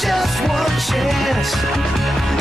just one chance.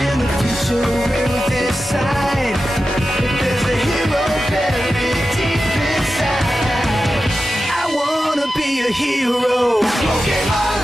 In the future, we'll decide if there's a hero buried deep inside. I wanna be a hero. Pokemon.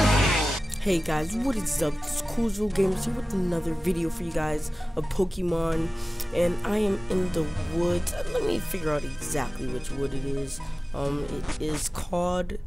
Hey guys, what is up? It's Koolzville Gamers here with another video for you guys of Pokemon, and I am in the woods. Let me figure out exactly which wood it is. Um, it is called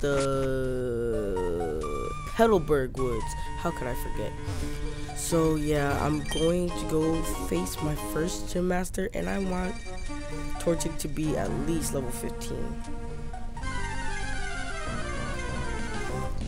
the Petalburg Woods. How could I forget? So yeah, I'm going to go face my first gym master, and I want Torchic to be at least level 15.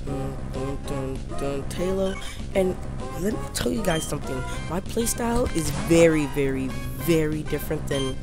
Dun, dun, dun, dun, Taylor. And let me tell you guys something. My playstyle is very, very, very different than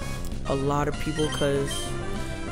a lot of people because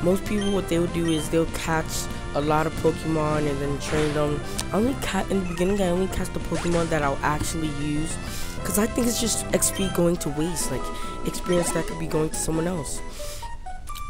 most people what they would do is they'll catch a lot of Pokemon and then train them. I only catch in the beginning. I only catch the Pokemon that I'll actually use because I think it's just XP going to waste, like experience that could be going to someone else.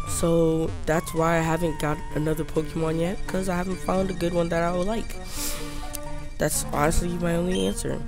So that's why I haven't got another Pokemon yet, because I haven't found a good one that I would like. That's honestly my only answer.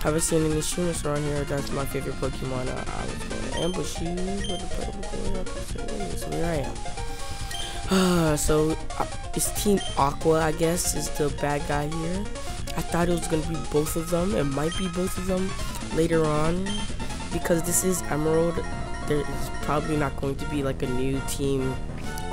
Haven't seen any streamers around here. That's my favorite Pokemon. I, I was going to ambush you, but so here I am. Uh, so Team Aqua, I guess, is the bad guy here. I thought it was gonna be both of them. It might be both of them later on, because this is Emerald there is probably not going to be like a new team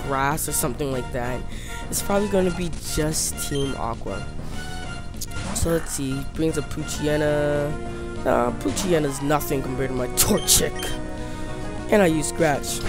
grass or something like that. It's probably going to be just team aqua. So let's see, brings a Poochyena. Nah, Poochyena's nothing compared to my Torchic. And I use Scratch.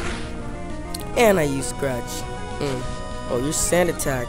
And I use Scratch. Mm. Oh, you're Sand Attack.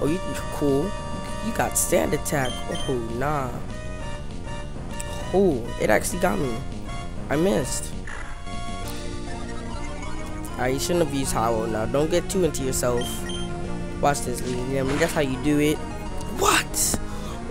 Oh, you, you're cool. You got Sand Attack. Oh, nah. Oh, it actually got me. I missed. Alright, you shouldn't have used now. Don't get too into yourself. Watch this, Lee. I mean, that's how you do it. What?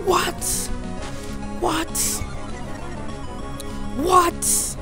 What? What? What?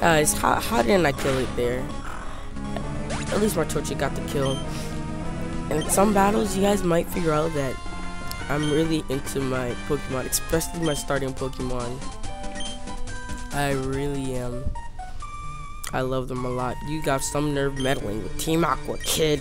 Guys, how, how didn't I kill it there? At least my Torchic got the kill. And some battles, you guys might figure out that I'm really into my Pokemon, especially my starting Pokemon. I really am. I love them a lot. You got some nerve meddling with Team Aqua, kid.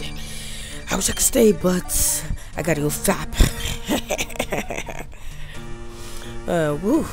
I wish I could stay, but I gotta go fap. uh, woo.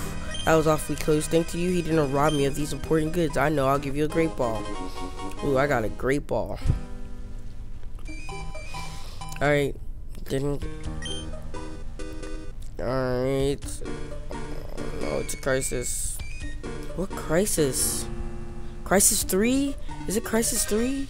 That was awfully close. Thanks to you, he didn't rob me of these important goods. I know, I'll give you a great ball. Ooh, I got a great ball. Alright. Didn't. Alright. Oh, no, it's a crisis. What crisis? Crysis 3? Is it Crysis 3?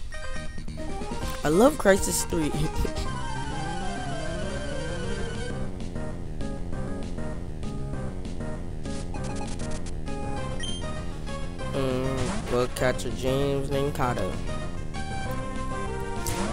I love Crysis 3. catcher James Nincada.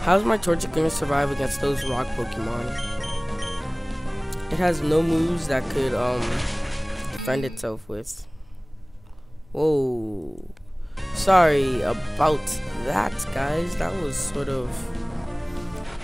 How's my Torchic gonna survive against those rock Pokemon? It has no moves that could um defend itself with. Whoa sorry about that, guys. That was sort of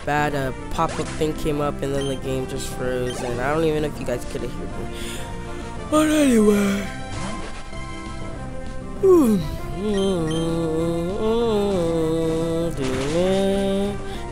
bad. A pop-up thing came up and then the game just froze. And I don't even know if you guys could have heard me. But anyway.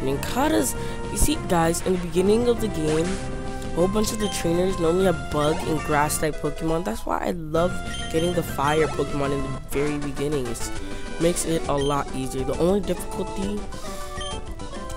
Nincada's, you see, guys, in the beginning of the game, a whole bunch of the trainers normally have bug and grass type Pokemon. That's why I love getting the fire Pokemon in the very beginning. It makes it a lot easier. The only difficulty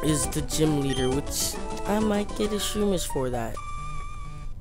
is the gym leader, which I might get a Shroomish for that.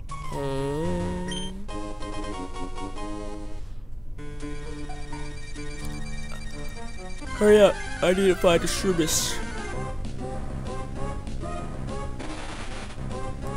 Hmm. Hurry up, I need to find a Shroomish.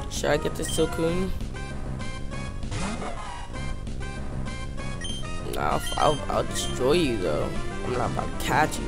Should I get the Silcoon? Nah, I'll, I'll, I'll, destroy you though. I'm not about to catch you.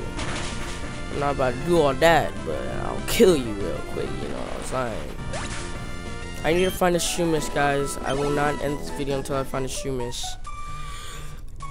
I'm not about to do all that, but I'll kill you real quick, you know what I'm saying? I need to find a Shroomish, guys. I will not end this video until I find a Shroomish.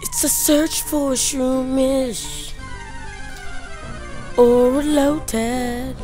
It's a search for a Shroomish. Or a Lotad.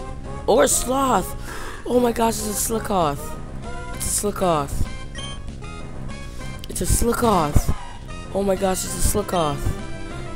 Or a Sloth. Oh my gosh, it's a Slakoth. It's a Slakoth. It's a Slakoth. Oh my gosh, it's a Slakoth.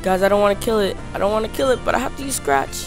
Guys, I don't want to kill it. I don't want to kill it, but I have to use Scratch.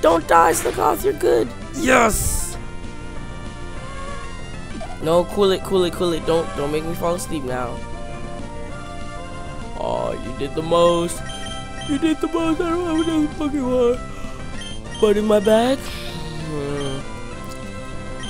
Don't die, Slakoth. You're good. Yes. No, cool it, cool it, cool it. Don't, don't make me fall asleep now. Oh, you did the most. You did the most. I don't have another Pokemon. But in my bag, hmm,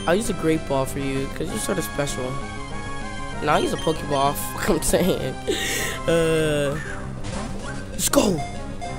I'll use a Great Ball for you because you're sort of special. Now I'll use a Pokeball. Fuck, I'm saying. Uh, let's go.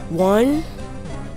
One,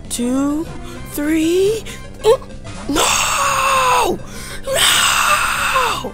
two, three. Mm, No! No!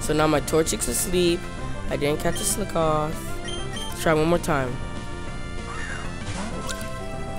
So now my Torchic's asleep. I didn't catch a Slakoth. Let's try one more time.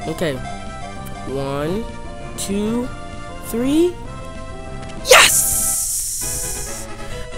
Okay. One, two, three. Yes!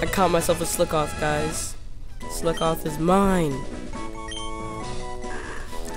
I caught myself a Slakoth, guys. Slakoth is mine.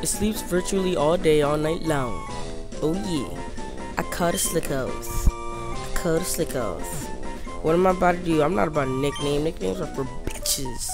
It sleeps virtually all day, all night long. Oh yeah. I caught a Slakoth. I caught a Slakoth. What am I about to do? I'm not about a nickname. Nicknames are for bitches.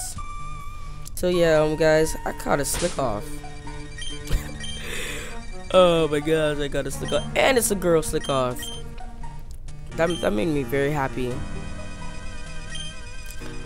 So yeah, um, guys, I caught a Slakoth. Oh my gosh, I got a Slakoth, and it's a girl Slakoth. That that made me very happy.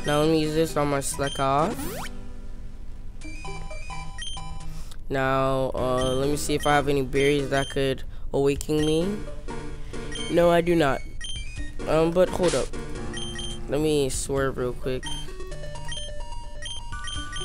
Now let me use this on my Slakoth. Now, uh, let me see if I have any berries that could awaken me. No, I do not. Um, but hold up. Let me swerve real quick.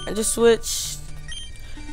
And just switch.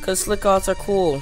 Cause Slakoths are cool.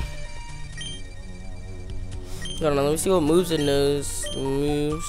Hold on, let me see what moves it knows. Moves.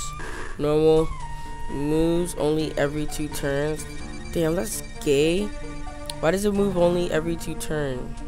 Normal. Moves only every two turns. Damn, that's gay. Why does it move only every two turns?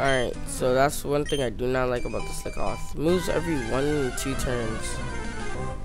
Alright, so that's one thing I do not like about the Slakoth. Moves every one and two turns.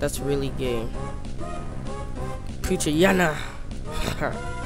That's really gay. Yana.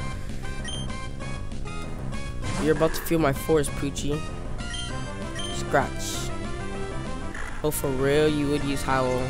You're about to feel my force, Poochie. Scratch. Oh, for real? You would use Howl.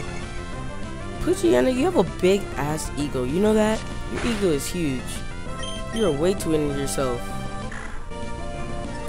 Yana, you have a big ass ego. You know that? Your ego is huge. You're way too into yourself.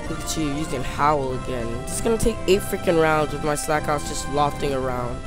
Look at you using Howl again. It's gonna take eight freaking rounds with my Slakoth just lofting around.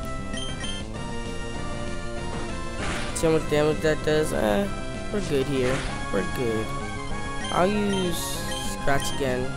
See how much damage that does? Eh, we're good here. We're good. I'll use Scratch again.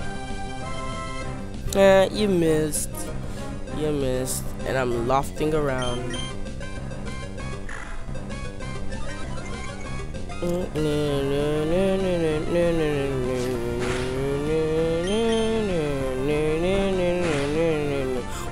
Eh, you missed. You missed. And I'm lofting around.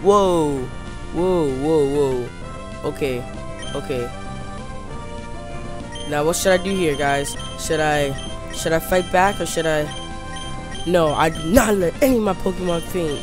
Whoa, whoa, whoa, whoa. Okay, okay. Now what should I do here, guys? Should I, should I fight back or should I? No, I do not let any of my Pokemon faint.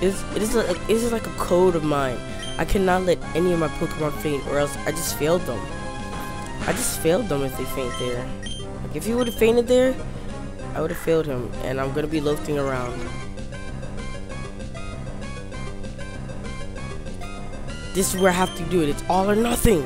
It's, it is like, it is like a code of mine. I cannot let any of my Pokemon faint, or else I just failed them. I just failed them if they faint there. Like if he would have fainted there, I would have failed him, and I'm gonna be loafing around. This is where I have to do it. It's all or nothing.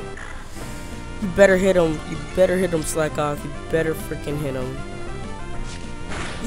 You better hit him. You better hit him, Slakoth. You better freaking hit him.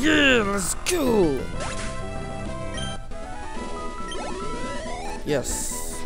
Yeah, let's go. Yes.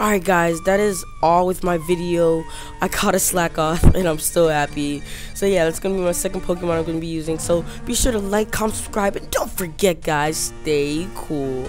Alright guys, that is all with my video. I caught a Slakoth and I'm still happy. So yeah, that's gonna be my second Pokemon I'm gonna be using. So be sure to like, comment, subscribe, and don't forget guys, stay cool.